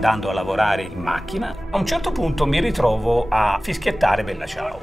andando a lavorare in macchina, a un certo punto mi ritrovo a fischiettare Bella Ciao.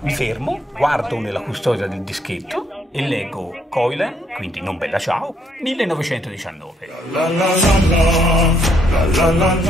Mi fermo, guardo nella custodia del dischetto e leggo Coilen, quindi non Bella Ciao, 1919.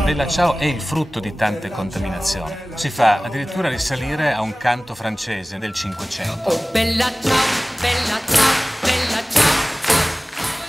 Bella Ciao è il frutto di tante contaminazioni. Si fa addirittura risalire a un canto francese del Cinquecento. Oh, bella ciao, bella ciao, bella ciao.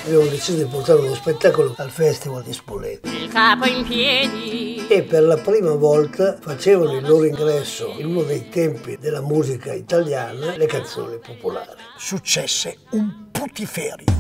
Abbiamo deciso di portare uno spettacolo al Festival di Spoleto. Il capo in piedi. E per la prima volta facevano il loro ingresso in uno dei tempi della musica italiana le canzoni popolari. Successe un putiferio.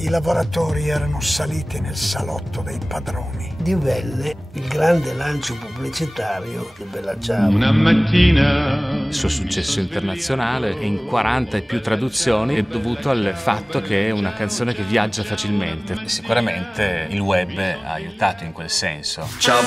I lavoratori erano saliti nel salotto dei padroni. Divenne il grande lancio pubblicitario di Bella Ciao. Una mattina. Il suo successo internazionale, in 40 e più traduzioni, è dovuto al fatto che è una canzone che viaggia facilmente. Sicuramente il web ha aiutato in quel senso. Ciao,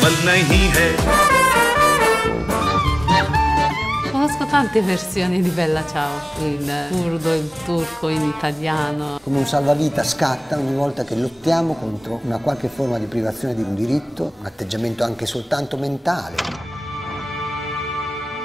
Conosco tante versioni di Bella Ciao, il kurdo, il turco, in italiano. come un salvavita scatta ogni volta che lottiamo contro una qualche forma di privazione di un diritto, un atteggiamento anche soltanto mentale.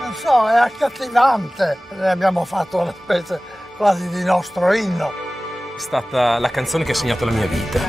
Non so, è accattivante. Ne abbiamo fatto una specie quasi di nostro inno. È stata la canzone che ha segnato la mia vita.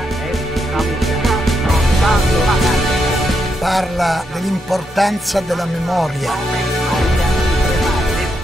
Parla dell'importanza della memoria.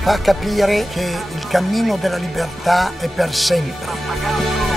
Fa capire che il cammino della libertà è per sempre.